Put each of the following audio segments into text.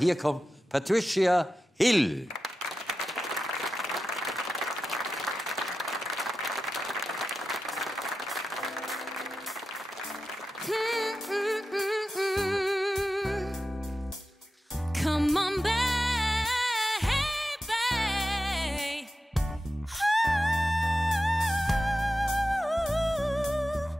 Hier kommt Patricia Hill.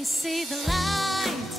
Me see the light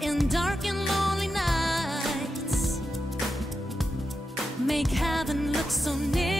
in dark and lonely nights. Make heaven look so near.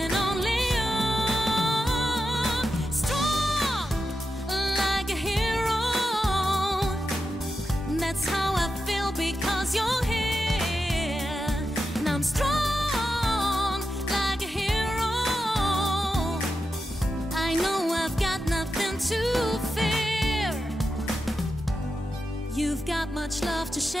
You've got much love to share.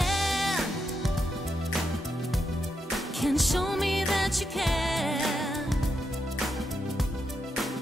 Can show me that you care.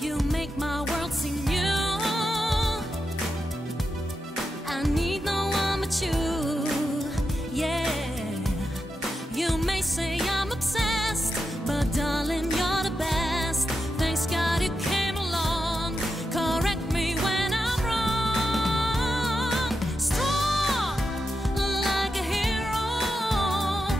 You make my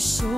show.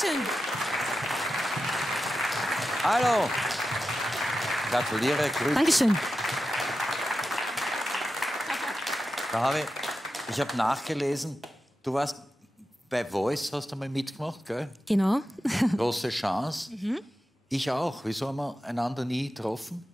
Schön. Hallo. Gratuliere, grüß. Dankeschön. Da habe ich, ich habe nachgelesen, du warst bei Voice, hast du mal mitgemacht, gell? Genau. Große Chance. Mhm. Ich auch. Wieso haben wir einander nie getroffen?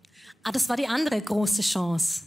Ah, das war die andere große Chance.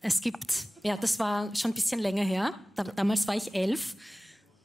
Es gibt, ja, das war schon ein bisschen länger her. Da, damals war ich elf.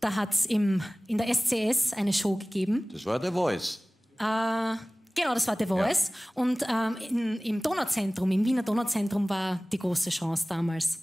Da hat es in der SCS eine Show gegeben. Das war der Voice. Äh, genau, das war The Voice. Und ähm, in, im Donauzentrum, im Wiener Donauzentrum war die große Chance damals.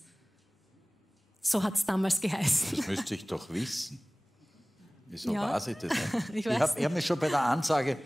So hat es damals geheißen. Das müsste ich doch wissen. Wieso Ja. weiß ich das nicht? Ich ich habe hab mich schon bei der Ansage,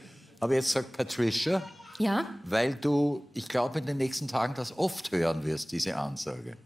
habe jetzt gesagt Patricia, Ja? weil du, ich glaube, in den nächsten Tagen das oft hören wirst, diese Ansage.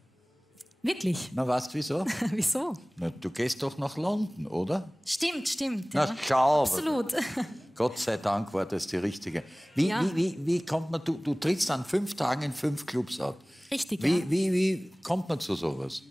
Wirklich? Na, weißt du wieso? Wieso? Na, du gehst doch nach London, oder? Stimmt, stimmt. Na, Ja. schau. Absolut. Gott sei Dank war das die richtige. Wie, Ja. wie, wie, wie kommt man, du, du trittst an fünf Tagen in fünf Clubs auf. Richtig, Wie, ja. wie, wie kommt man zu sowas?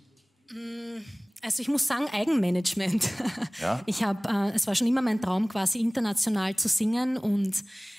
Also ich muss sagen, Eigenmanagement. Ja? Ich habe, äh, es war schon immer mein Traum, quasi international zu singen und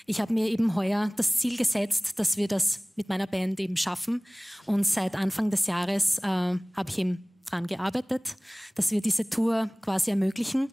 ich habe mir eben heuer das Ziel gesetzt, dass wir das mit meiner Band eben schaffen. Und seit Anfang des Jahres äh, habe ich eben daran gearbeitet, dass wir diese Tour quasi ermöglichen.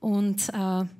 Und äh,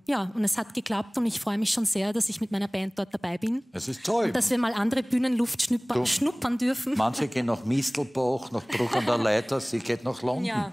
ja, und es hat geklappt und ich freue mich schon sehr, dass ich mit meiner Band dort dabei bin. Es ist toll. Und dass wir mal andere Bühnenluft schnuppern, Du- schnuppern dürfen. Manche gehen nach Mistelbach, nach Bruck an der Leiter, sie geht nach London. Ja.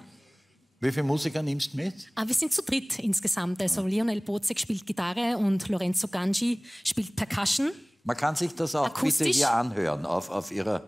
Wie viele Musiker nimmst du mit? Ah, wir sind zu dritt insgesamt. Also Lionel Bozek spielt Gitarre und Lorenzo Gangi spielt Percussion. Man kann sich das auch Akustisch? bitte hier anhören auf, auf ihrer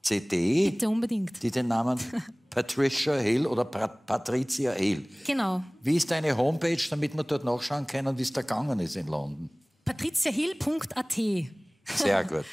CD, Bitte unbedingt. die den Namen Patricia Hill oder Pat Patricia Hill. Genau. Wie ist deine Homepage, damit wir dort nachschauen können, wie es da gegangen ist in London? patriziahill.at. Sehr gut.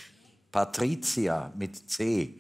Patricia mit C.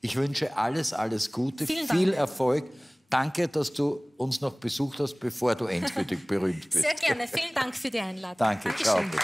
Ich wünsche alles, alles Gute, Vielen viel Dank. Erfolg. Danke, dass du uns noch besucht hast, bevor du endgültig berühmt bist. Sehr gerne. Vielen Dank für die Einladung. Danke. Dankeschön. Ciao.